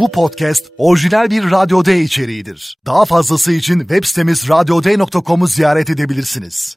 Bu podcast orijinal bir Radyo D içeriğidir. Daha fazlası için web sitemiz radyoday.com'u ziyaret edebilirsiniz.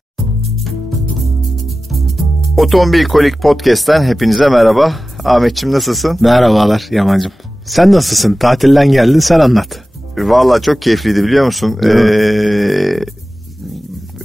Otomobil Kolik Podcast'ten hepinize merhaba. Ahmetçim nasılsın? Merhabalar Yamancım. Sen nasılsın? Tatilden geldin sen anlat. Valla çok keyifliydi biliyor musun? Ee,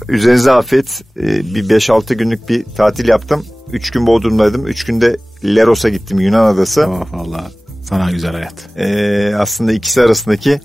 üzerinize afiyet. Ee, bir 5-6 günlük bir tatil yaptım. 3 gün Bodrum'daydım. 3 günde Leros'a gittim Yunan adası. Oh valla sana güzel hayat. Ee, aslında ikisi arasındaki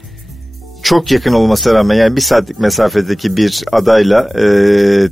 çok yakın olmasına rağmen yani bir saatlik mesafedeki bir adayla e,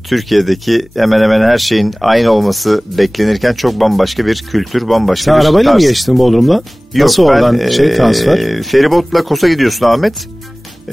Türkiye'deki hemen hemen her şeyin aynı olması beklenirken çok bambaşka bir kültür, bambaşka Sen bir arabayla tarz. mı geçtin Bodrum'dan? Yok, Nasıl ben, oradan şey e, transfer? feribotla Kos'a gidiyorsun Ahmet.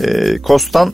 E, Kos'tan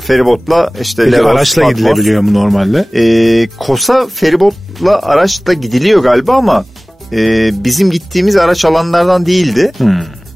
feribotla işte Peki Leros, araçla Patmos. gidilebiliyor mu normalde? E, Kos'a feribotla araçla gidiliyor galiba ama e, bizim gittiğimiz araç alanlardan değildi. Hmm.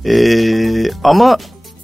E, ama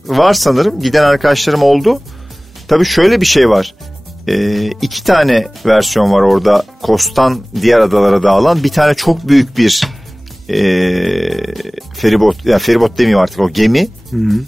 var sanırım giden arkadaşlarım oldu. Tabii şöyle bir şey var. E, iki tane versiyon var orada Kos'tan diğer adalara dağılan. Bir tane çok büyük bir e, feribot, yani feribot demiyorum artık o gemi.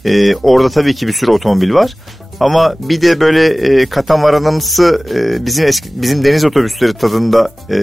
E, orada tabii ki bir sürü otomobil var. Ama bir de böyle e, katamaranımsı e, bizim eski bizim deniz otobüsleri tadında e,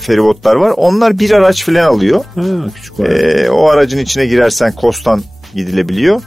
feribotlar var. Onlar bir araç falan alıyor. Ha, küçük. E, o aracın içine girersen Kos'tan gidilebiliyor.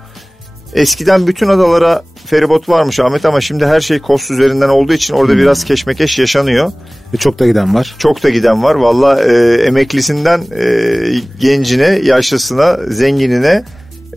Eskiden bütün adalara feribot varmış Ahmet ama şimdi her şey Kos üzerinden olduğu için orada biraz keşmekeş yaşanıyor. Ve çok da giden var. Çok da giden var. Valla e, emeklisinden e, gencine, yaşlısına, zenginine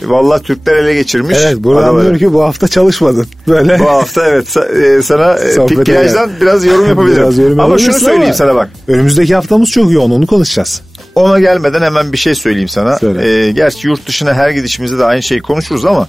valla Türkler ele geçirmiş. Evet buradan diyor ki bu hafta çalışmadın. Böyle. Bu hafta evet e, sana e, plajdan biraz yorum yapabilirim. Biraz yorum ama şunu söyleyeyim ama- sana bak. Önümüzdeki haftamız çok yoğun onu konuşacağız. Ona gelmeden hemen bir şey söyleyeyim sana. Söyle. E, gerçi yurt dışına her gidişimizde de aynı şeyi konuşuruz ama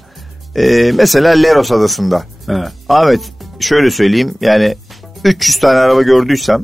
e, mesela Leros adasında. Evet. Ahmet şöyle söyleyeyim yani 300 tane araba gördüysem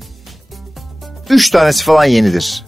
3 tanesi falan yenidir.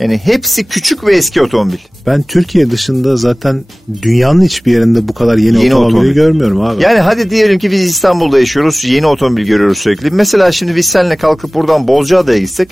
Yani hepsi küçük ve eski otomobil. Ben Türkiye dışında zaten dünyanın hiçbir yerinde bu kadar yeni, Yeni otomobili otomobil. görmüyorum abi. Yani hadi diyelim ki biz İstanbul'da yaşıyoruz. Yeni otomobil görüyoruz sürekli. Mesela şimdi biz seninle kalkıp buradan Bozcaada'ya gitsek.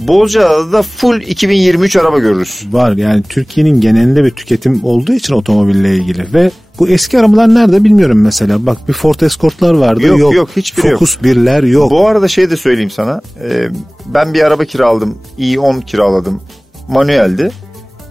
Bozcaada'da full 2023 araba görürüz. Var yani Türkiye'nin genelinde bir tüketim olduğu için otomobille ilgili ve bu eski arabalar nerede bilmiyorum mesela. Bak bir Ford Escort'lar vardı Yok, yok. yok, hiçbiri yok. Focus birler yok. Bu arada şey de söyleyeyim sana. Ee, ben bir araba kiraladım. i10 kiraladım. Manueldi.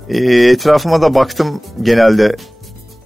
Ee, etrafıma da baktım genelde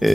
e,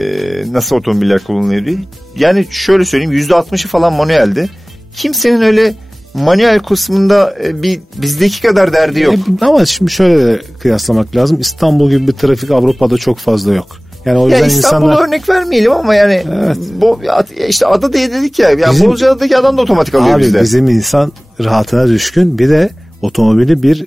nasıl otomobiller kullanılıyor diye. Yani şöyle söyleyeyim %60'ı falan manueldi. Kimsenin öyle manuel kısmında e, bir bizdeki kadar derdi yok. E, ama şimdi şöyle de kıyaslamak lazım. İstanbul gibi bir trafik Avrupa'da çok fazla yok. Yani o Ya yüzden İstanbul'a insanlar örnek vermeyelim ama yani Evet. bu işte ada diye dedik ya. ya Bizim- Bozcaada'daki adam da otomatik alıyor abi bizde. bizim insan rahatına düşkün bir de otomobili bir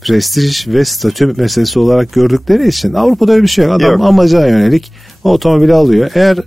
prestij ve statü meselesi olarak gördükleri için Avrupa'da öyle bir şey yok. Adam Yok. amacına yönelik o otomobili alıyor. Eğer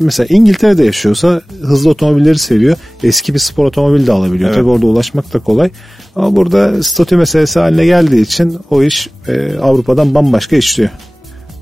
mesela İngiltere'de yaşıyorsa hızlı otomobilleri seviyor. Eski bir spor otomobil de alabiliyor. Evet. Tabii orada ulaşmak da kolay. Ama burada statü meselesi haline geldiği için o iş e, Avrupa'dan bambaşka işliyor.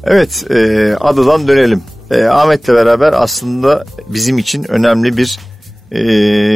Evet e, adadan dönelim. E, Ahmet'le beraber aslında bizim için önemli bir e,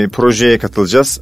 projeye katılacağız.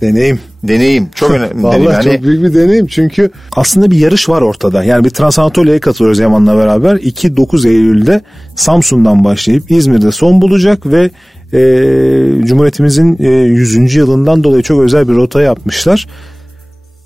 Deneyim. Deneyim çok önemli. Vallahi deneyim. Yani, çok büyük bir deneyim çünkü aslında bir yarış var ortada. Yani bir Transanatolia'ya katılıyoruz Yaman'la beraber. 2-9 Eylül'de Samsun'dan başlayıp İzmir'de son bulacak ve e, Cumhuriyetimizin e, 100. yılından dolayı çok özel bir rota yapmışlar.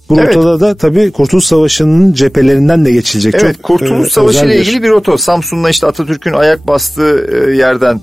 Bu Evet. rotada da tabii Kurtuluş Savaşı'nın cephelerinden de geçilecek. evet çok, Kurtuluş e, Savaşı ile ilgili bir rota. Samsun'la işte Atatürk'ün ayak bastığı e, yerden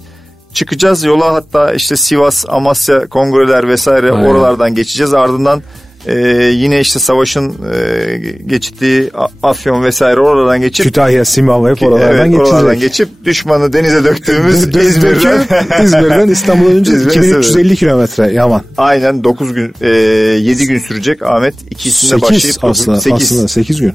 çıkacağız. Yola hatta işte Sivas, Amasya, Kongreler vesaire Aynen. oralardan geçeceğiz. Ardından e, yine işte savaşın e, geçtiği Afyon vesaire oralardan geçip Kütahya, Simava hep oralardan evet, geçilecek. oralardan geçip düşmanı denize döktüğümüz Dö- dö- İzmir'den İzmir'den İstanbul'a dönünce İzmir'e 2350 kilometre Yaman. Aynen 9 gün e, 7 gün sürecek Ahmet ikisinde 8 başlayıp aslında, 8. aslında 8 gün.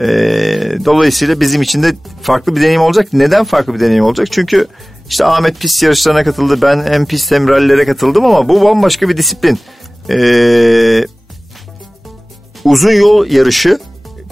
E, dolayısıyla bizim için de farklı bir deneyim olacak. Neden farklı bir deneyim olacak? Çünkü işte Ahmet pist yarışlarına katıldı. Ben hem pist hem rallilere katıldım ama bu bambaşka bir disiplin. E, uzun yol yarışı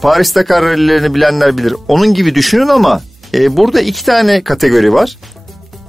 Paris Dakar rallilerini bilenler bilir. Onun gibi düşünün ama e, burada iki tane kategori var.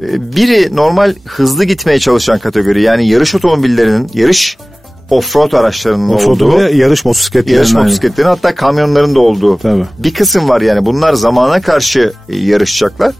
E, biri normal hızlı gitmeye çalışan kategori yani yarış otomobillerinin yarış offroad araçlarının Offroad'u olduğu. ve yarış motosikletlerinin. Yarış motosikletlerinin hatta kamyonların da olduğu. Tabii. Bir kısım var yani bunlar zamana karşı e, yarışacaklar.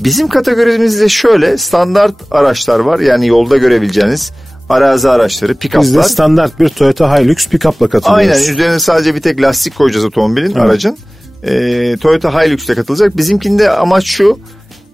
Bizim kategorimizde şöyle standart araçlar var. Yani yolda görebileceğiniz arazi araçları, Biz de standart bir Toyota Hilux pick-up'la katılıyoruz. Aynen üzerine sadece bir tek lastik koyacağız otomobilin, aracın. Ee, Toyota Hilux'te katılacak. Bizimkinde amaç şu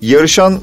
yarışan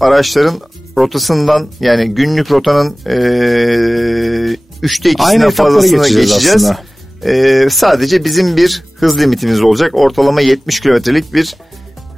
araçların rotasından yani günlük rotanın ee, üçte ikisinden fazlasını geçeceğiz aslında. Ee, sadece bizim bir hız limitimiz olacak. Ortalama 70 kilometrelik bir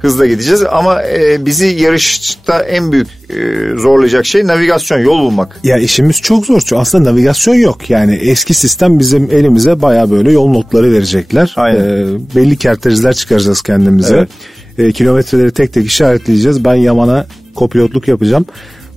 hızla gideceğiz. Ama e, bizi yarışta en büyük e, zorlayacak şey navigasyon, yol bulmak. Ya işimiz çok zor. Çünkü aslında navigasyon yok. Yani eski sistem bizim elimize baya böyle yol notları verecekler. Aynen. Ee, belli kerterizer çıkaracağız kendimize. Evet. Ee, kilometreleri tek tek işaretleyeceğiz. Ben Yaman'a kopilotluk yapacağım.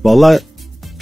Vallahi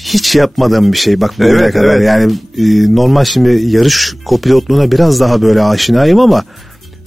hiç yapmadığım bir şey bak bugüne Evet, kadar. evet. Yani e, normal şimdi yarış kopilotluğuna biraz daha böyle aşinayım ama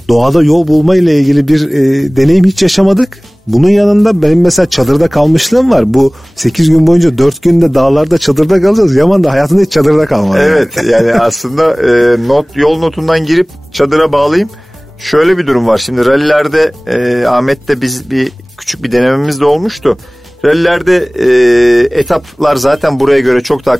doğada yol bulma ile ilgili bir e, deneyim hiç yaşamadık. Bunun yanında benim mesela çadırda kalmışlığım var. Bu 8 gün boyunca 4 günde dağlarda çadırda kalacağız. Yaman da hayatında hiç çadırda kalmadı. Evet yani aslında e, not yol notundan girip çadıra bağlayayım. Şöyle bir durum var. Şimdi rallilerde e, Ahmet'te biz bir küçük bir denememiz de olmuştu. Rallilerde e, etaplar zaten buraya göre çok daha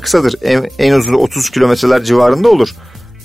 kısadır. En, en uzun 30 kilometreler civarında olur.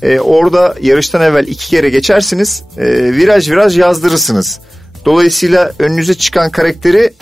E, orada yarıştan evvel iki kere geçersiniz. E, viraj viraj yazdırırsınız. Dolayısıyla önünüze çıkan karakteri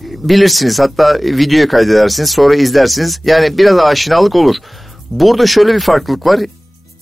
bilirsiniz. Hatta videoya kaydedersiniz sonra izlersiniz. Yani biraz aşinalık olur. Burada şöyle bir farklılık var.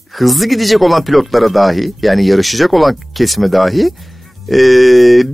Hızlı gidecek olan pilotlara dahi yani yarışacak olan kesime dahi e,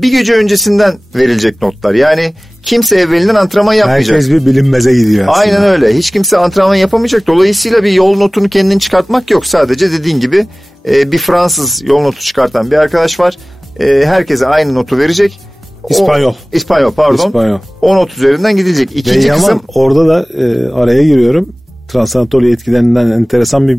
bir gece öncesinden verilecek notlar. Yani kimse evvelinden antrenman yapmayacak. Herkes bir bilinmeze gidiyor aslında. Aynen öyle. Hiç kimse antrenman yapamayacak. Dolayısıyla bir yol notunu kendin çıkartmak yok. Sadece dediğin gibi e, bir Fransız yol notu çıkartan bir arkadaş var. E, herkese aynı notu verecek. O- İspanyol. İspanyol pardon. İspanyol. O not üzerinden gidilecek. Ve İkinci Yaman, kısım orada da e, araya giriyorum. Transanatoli etkilerinden enteresan bir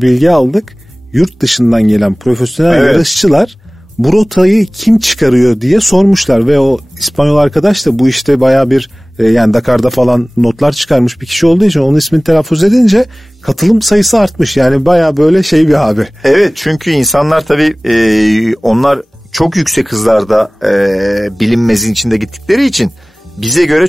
bilgi aldık. Yurt dışından gelen profesyonel Evet. yarışçılar bu rotayı kim çıkarıyor diye sormuşlar ve o İspanyol arkadaş da bu işte baya bir e, yani Dakar'da falan notlar çıkarmış bir kişi olduğu için onun ismini telaffuz edince katılım sayısı artmış. Yani baya böyle şey bir abi. Evet çünkü insanlar tabii e, onlar çok yüksek hızlarda e, bilinmezin içinde gittikleri için bize göre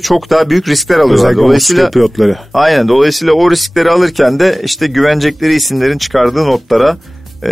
çok daha büyük riskler alıyorlar. Özellikle Dolayısıyla pilotları. Aynen dolayısıyla o riskleri alırken de işte güvenecekleri isimlerin çıkardığı notlara e,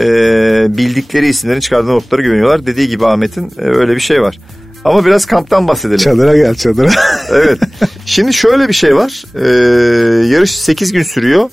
bildikleri isimlerin çıkardığı notlara güveniyorlar. Dediği gibi Ahmet'in e, öyle bir şey var. Ama biraz kamptan bahsedelim. Çadıra gel çadıra. evet. Şimdi şöyle bir şey var. Ee, yarış 8 gün sürüyor.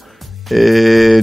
Ee,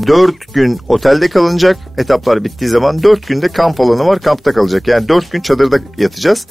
4 gün otelde kalınacak. Etaplar bittiği zaman 4 günde kamp alanı var. Kampta kalacak. Yani 4 gün çadırda yatacağız.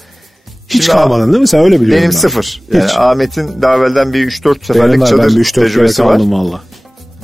Hiç Şimdi kalmadın değil mi? Sen öyle biliyorsun. Benim ben. sıfır. Yani. Ahmet'in daha evvelden bir 3-4 Benim seferlik var, ben çadır bir 3-4 kere tecrübesi var. valla.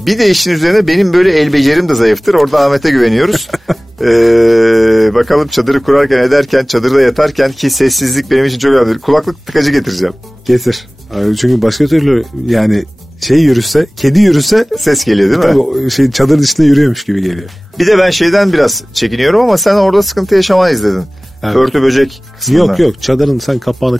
Bir de işin üzerine benim böyle el becerim de zayıftır. Orada Ahmet'e güveniyoruz. Ee, bakalım çadırı kurarken ederken çadırda yatarken ki sessizlik benim için çok önemli. Kulaklık tıkacı getireceğim. Getir. Abi Çünkü başka türlü yani şey yürüse, kedi yürüse Ses geliyor değil mi? tabii şey çadır dışında yürüyormuş gibi geliyor. Bir de ben şeyden biraz çekiniyorum ama sen orada sıkıntı yaşamayız dedin. Evet. Örtü böcek kısmında. Yok yok çadırın sen kapağını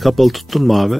kapalı tuttun mu abi?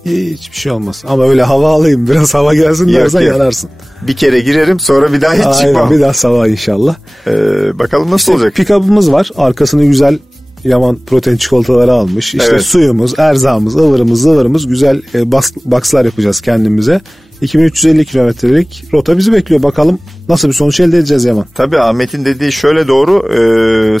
Hiçbir şey olmaz. Ama öyle hava alayım biraz hava gelsin Yok, dersen yok. yanarsın. Bir kere girerim sonra bir daha hiç Aynen çıkmam. bir daha sabah inşallah. Ee, bakalım nasıl olacak? Pick-up'ımız var. Arkasını güzel Yaman protein çikolataları almış. İşte Evet. suyumuz, erzağımız, ıvırımız, zıvırımız güzel e, bas, boxlar yapacağız kendimize. 2350 kilometrelik rota bizi bekliyor. Bakalım nasıl bir sonuç elde edeceğiz Yaman. Tabii Ahmet'in dediği şöyle doğru. Ee,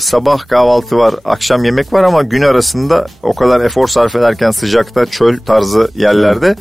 sabah kahvaltı var, akşam yemek var ama gün arasında o kadar efor sarf ederken sıcakta çöl tarzı yerlerde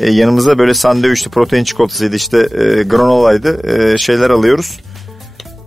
e, yanımıza böyle sandviçli protein çikolatasıydı işte e, granolaydı e, şeyler alıyoruz.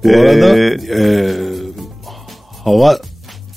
Bu arada Ee, e, hava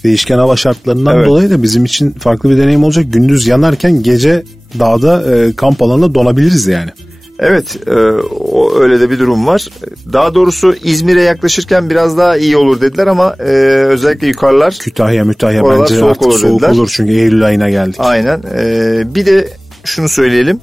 değişken hava şartlarından Evet. dolayı da bizim için farklı bir deneyim olacak. Gündüz yanarken gece dağda e, kamp alanında donabiliriz yani. Evet e, o öyle de bir durum var. Daha doğrusu İzmir'e yaklaşırken biraz daha iyi olur dediler ama e, özellikle yukarılar Kütahya mütahya bence soğuk artık olur soğuk dediler. olur çünkü Eylül ayına geldik. aynen. E, bir de şunu söyleyelim.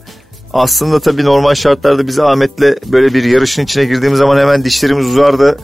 Aslında tabii normal şartlarda biz Ahmet'le böyle bir yarışın içine girdiğimiz zaman hemen dişlerimiz uzardı.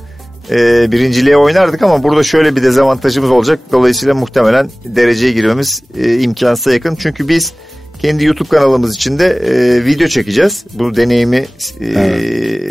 E, birinciliğe oynardık ama burada şöyle bir dezavantajımız olacak. Dolayısıyla muhtemelen dereceye girmemiz e, imkansıza yakın. Çünkü biz kendi YouTube kanalımız içinde e, video çekeceğiz. Bu deneyimi e,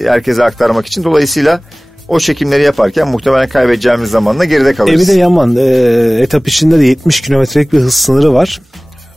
herkese aktarmak için. Dolayısıyla o çekimleri yaparken muhtemelen kaybedeceğimiz zamanla geride E kalırız. bir de Yaman e, etap içinde de 70 kilometrelik bir hız sınırı var.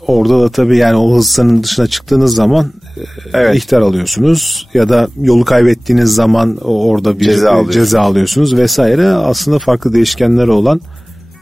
Orada da tabii yani o hız sınırının dışına çıktığınız zaman e, Evet. ihtar alıyorsunuz ya da yolu kaybettiğiniz zaman orada bir Ceza e, alıyorsunuz. ceza alıyorsunuz vesaire. Aslında farklı değişkenleri olan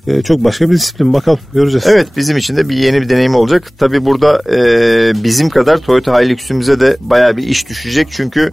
e, çok başka bir disiplin. Bakalım göreceğiz. Evet bizim için de bir yeni bir deneyim olacak. Tabii burada e, bizim kadar Toyota Hilux'ümüze de baya bir iş düşecek. Çünkü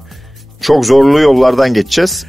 çok zorlu yollardan geçeceğiz.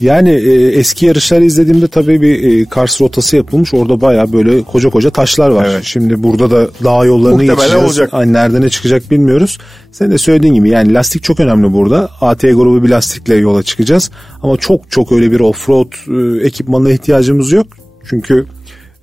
Yani e, eski yarışları izlediğimde tabii bir e, Kars rotası yapılmış. Orada baya böyle koca koca taşlar var. Evet. Şimdi burada da dağ yollarını Muhtemelen geçeceğiz. olacak. Ay, nerede ne çıkacak bilmiyoruz. Sen de söylediğin gibi yani lastik çok önemli burada. AT grubu bir lastikle yola çıkacağız. Ama çok çok öyle bir offroad e, ekipmanına ihtiyacımız yok. Çünkü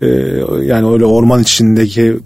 e, yani öyle orman içindeki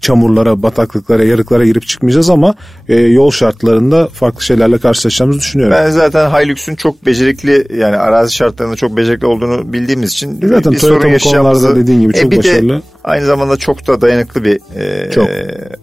çamurlara, bataklıklara, yarıklara girip çıkmayacağız ama e, yol şartlarında farklı şeylerle karşılaşacağımızı düşünüyorum. Ben zaten Hilux'un çok becerikli yani arazi şartlarında çok becerikli olduğunu bildiğimiz için Zaten bir sorun yaşayacağımızı. dediğin gibi çok bir başarılı. De aynı zamanda çok da dayanıklı bir e, Çok.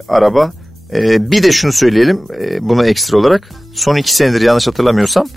araba. E, bir de şunu söyleyelim e, buna ekstra olarak. Son iki senedir yanlış hatırlamıyorsam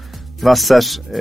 Nasser e,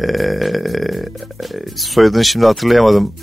soyadını şimdi hatırlayamadım.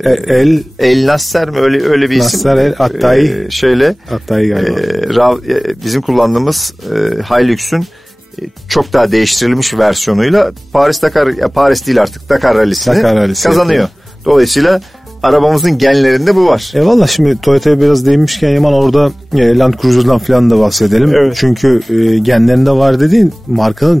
E, el El Nasser mi öyle öyle bir isim. Nasser El Attai. E, şeyle hatta iyi galiba. e, Rav- e, bizim kullandığımız e, Hilux'un e, çok daha değiştirilmiş versiyonuyla Paris Dakar ya Paris değil artık Dakar rallisini Dakar rallisi kazanıyor. yapıyor. Dolayısıyla arabamızın genlerinde bu var. E valla şimdi Toyota'ya biraz değinmişken Yaman orada e, Land Cruiser'dan falan da bahsedelim. Evet. Çünkü e, genlerinde var dediğin markanın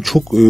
çok e,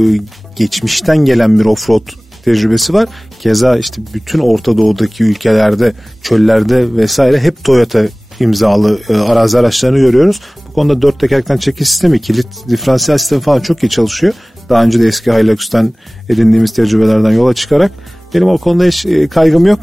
geçmişten gelen bir offroad tecrübesi var. Keza işte bütün Orta Doğu'daki ülkelerde, çöllerde vesaire hep Toyota imzalı e, arazi araçlarını görüyoruz. Bu konuda dört tekerlekten çekiş sistemi, kilit diferansiyel sistemi falan çok iyi çalışıyor. Daha önce de eski Hilux'tan edindiğimiz tecrübelerden yola çıkarak benim o konuda hiç e, kaygım yok.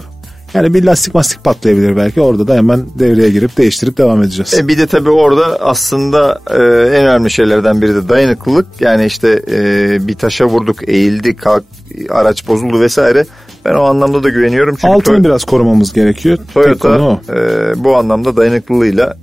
Yani bir lastik mastik patlayabilir belki. Orada da hemen devreye girip değiştirip devam edeceğiz. E bir de tabii orada aslında e, en önemli şeylerden biri de dayanıklılık. Yani işte e, bir taşa vurduk, eğildi, kalk, araç bozuldu vesaire. Ben o anlamda da güveniyorum. Çünkü Altını Toy- biraz korumamız gerekiyor. Toyota e, bu anlamda dayanıklılığıyla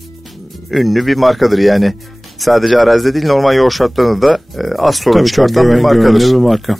ünlü bir markadır. Yani sadece arazide değil normal yol şartlarında da e, az sorun Tabii çıkartan bir güven, markadır. güvenilir bir marka.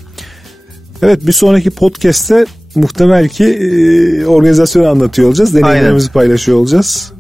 Evet bir sonraki podcast'te muhtemel ki e, organizasyonu anlatıyor olacağız. Deneyimlerimizi paylaşıyor olacağız.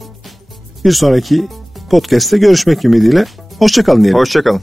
Bir sonraki podcast'te görüşmek ümidiyle. Hoşçakalın diyelim. Hoşçakalın.